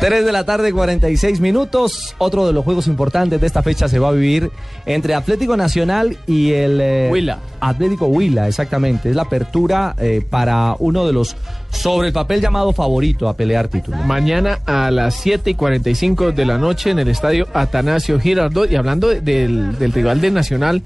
3 de la tarde, 46 minutos. Otro de los juegos importantes de esta fecha se va a vivir entre Atlético Nacional y el eh, Huila. Atlético Huila, exactamente. Es la apertura eh, para uno de los sobre el papel llamado favorito a pelear título. Mañana a las 7 y 45 de la noche en el estadio Atanasio Girardot. Y hablando de- del, del rival del Nacional,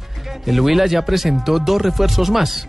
el Huila ya presentó dos refuerzos más.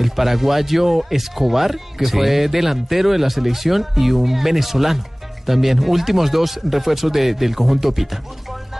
El paraguayo Escobar, que Sí. fue delantero de la selección, y un venezolano. También, últimos dos refuerzos de- del conjunto Pita.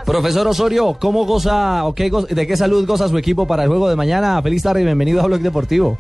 Profesor Osorio, ¿cómo goza o qué go- de qué salud goza su equipo para el juego de mañana? Feliz tarde y bienvenido a Blog Deportivo.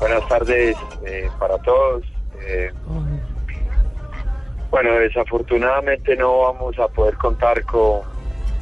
Buenas tardes eh, para todos. Eh, bueno, desafortunadamente no vamos a poder contar con,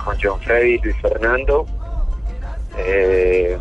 con John Freddy y Luis Fernando. Eh,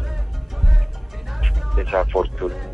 desafortunadamente,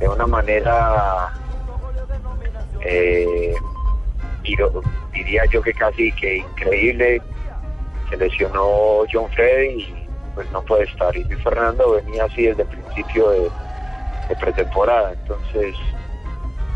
de una manera, eh, diría yo que casi que increíble, se lesionó John Freddy y pues no puede estar. Y Luis Fernando venía así desde el principio de, de pretemporada, entonces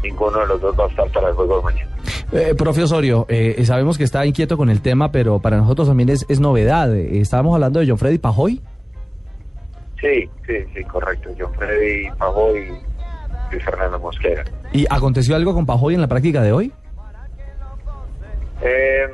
ninguno de los dos va a estar para el juego de mañana. Eh, profe Osorio, eh, sabemos que está inquieto con el tema, pero para nosotros también es, es novedad. Eh, estábamos hablando de John Freddy Pajoy. Sí, sí, sí, correcto. John Freddy Pajó y Luis Fernando Mosquera. ¿Y aconteció algo con Pajoy en la práctica de hoy? Eh,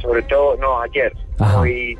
sobre todo, no, ayer. Hoy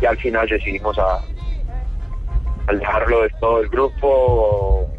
y al final decidimos a, alejarlo de todo el grupo.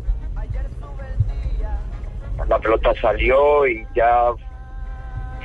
La pelota salió y ya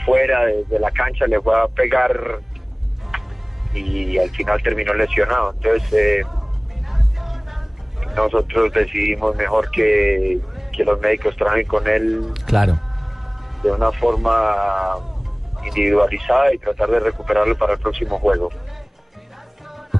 fuera de, de la cancha le fue a pegar y al final terminó lesionado. Entonces eh, nosotros decidimos mejor que, que los médicos trabajen con él Claro. de una forma individualizada y tratar de recuperarlo para el próximo juego.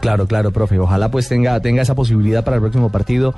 Claro, claro, profe. Ojalá pues tenga, tenga esa posibilidad para el próximo partido.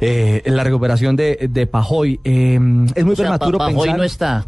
Eh, en la recuperación de, de Pajoy. Eh, es muy O sea, prematuro pa- pa' hoy pensar. no está.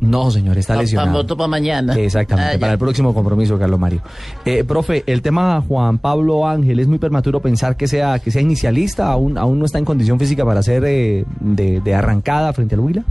No, señor, está lesionado. voto pa' mañana. Exactamente, Ah, para el próximo compromiso, Carlos Mario. Eh, profe, el tema Juan Pablo Ángel, es muy prematuro pensar que sea que sea inicialista, aún, aún no está en condición física para ser eh, de, de arrancada frente al Huila.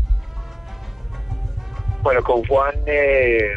Bueno, con Juan eh,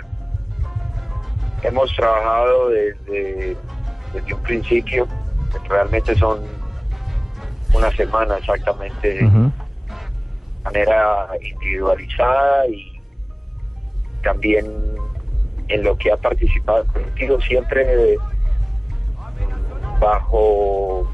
hemos trabajado desde, desde un principio, realmente son una semana exactamente, de manera individualizada y también en lo que ha participado contigo siempre mm, bajo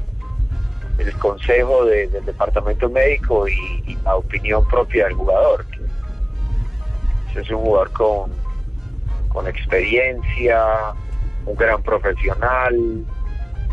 el consejo de- del departamento médico y, la opinión propia del jugador. es un jugador con, con experiencia, un gran profesional,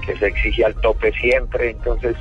que se exige al tope siempre, entonces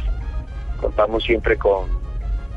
contamos siempre con,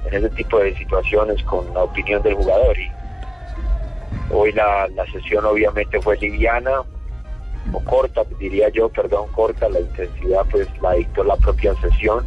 en ese tipo de situaciones, con la opinión del jugador. Hoy la, la sesión obviamente fue liviana, o corta, diría yo, perdón, corta, la intensidad pues la dictó la propia sesión.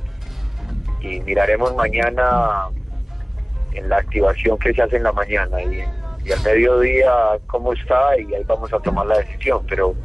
Y miraremos mañana en la activación que se hace en la mañana y, al mediodía cómo está y ahí vamos a tomar la decisión, pero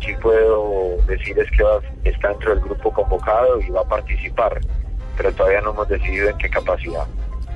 sí puedo decirles que está dentro del grupo convocado y va a participar, pero todavía no hemos decidido en qué capacidad.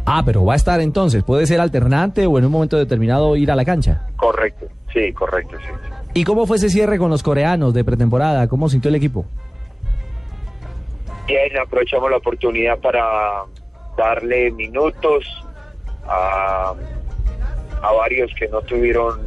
Ah, pero va a estar entonces, puede ser alternante o en un momento determinado ir a la cancha. Correcto, sí, correcto, sí. sí. ¿Y cómo fue ese cierre con los coreanos de pretemporada? ¿Cómo sintió el equipo? Bien, aprovechamos la oportunidad para darle minutos a, a varios que no tuvieron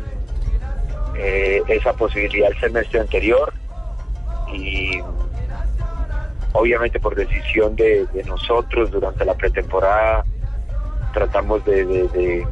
eh, esa posibilidad el semestre anterior y obviamente por decisión de, de nosotros durante la pretemporada tratamos de, de-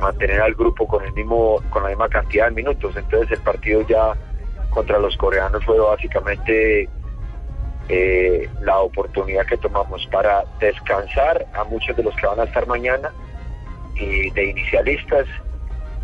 mantener al grupo con el mismo con la misma cantidad de minutos entonces el partido ya contra los coreanos fue básicamente eh, la oportunidad que tomamos para descansar a muchos de los que van a estar mañana y de inicialistas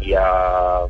y a,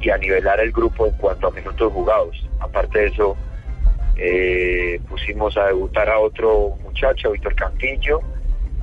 y a nivelar el grupo en cuanto a minutos jugados. Aparte de eso, eh, pusimos a debutar a otro muchacho, Víctor Cantillo,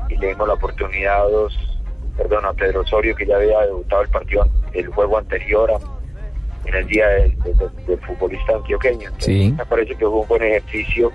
y le dimos la oportunidad a dos, perdón, a Pedro Osorio, que ya había debutado el partido, el juego anterior a- en el día del de, de- del futbolista antioqueño. Entonces, Sí. Me parece que fue un buen ejercicio,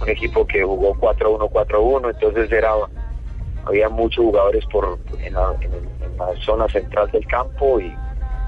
un equipo que jugó 4-1, 4-1, entonces era había muchos jugadores por en la, en la zona central del campo y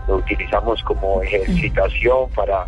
lo utilizamos como ejercitación para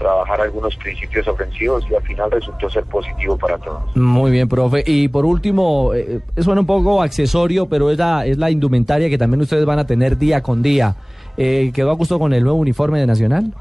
trabajar algunos principios ofensivos y al final resultó ser positivo para todos. Muy bien, profe. Y por último, eh, suena un poco accesorio, pero es la, es la indumentaria que también ustedes van a tener día con día. Eh, ¿Quedó a gusto con el nuevo uniforme de Nacional?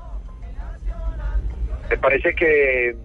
Me parece que,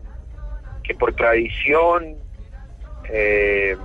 que por tradición eh,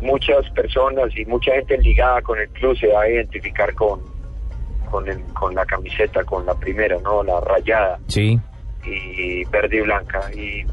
muchas personas y mucha gente ligada con el club se va a identificar con, con, el, con la camiseta, con la primera, ¿no? La rayada. Sí. Y verde y blanca. Y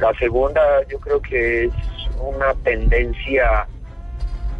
la segunda yo creo que es una tendencia,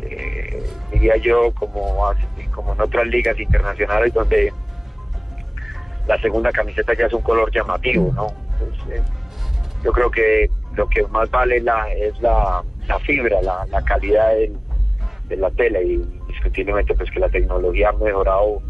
eh, diría yo, como, como en otras ligas internacionales donde la segunda camiseta ya es un color llamativo, ¿no? Eh, yo creo que lo que más vale la, es la, la fibra, la, la calidad de la tela y indiscutiblemente pues que la tecnología ha mejorado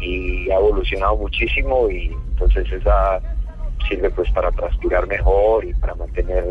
y ha evolucionado muchísimo y entonces esa sirve pues para transpirar mejor y para mantener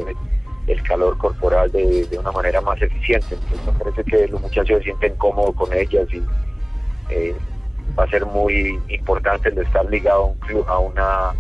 el calor corporal de, una manera más eficiente. Me parece que los muchachos se sienten cómodos con ellas y eh, va a ser muy importante el estar ligado a un club, a una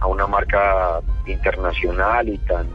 a una marca internacional y tan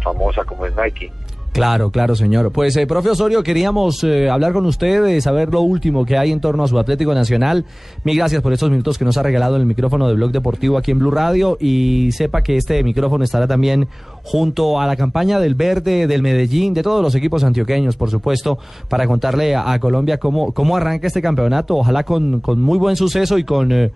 famosa como es Nike. Claro, claro, señor. Pues, eh, profe Osorio, queríamos eh, hablar con usted, saber lo último que hay en torno a su Atlético Nacional. Mil gracias por estos minutos que nos ha regalado el micrófono de Blog Deportivo aquí en Blue Radio y sepa que este micrófono estará también junto a la campaña del Verde, del Medellín, de todos los equipos antioqueños, por supuesto, para contarle a, Colombia cómo, cómo arranca este campeonato. Ojalá con, con muy buen suceso y con eh,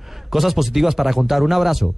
cosas positivas para contar. Un abrazo.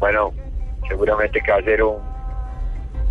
Bueno, seguramente que va un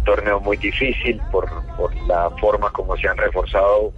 torneo muy difícil por, por la forma como se han reforzado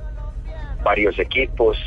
varios equipos.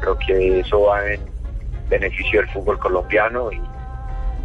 Creo que eso va en beneficio del fútbol colombiano y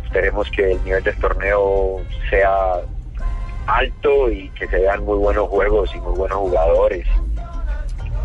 esperemos que el nivel del torneo sea alto y que se vean muy buenos juegos y muy buenos jugadores.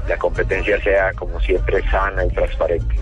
La competencia sea como siempre sana y transparente.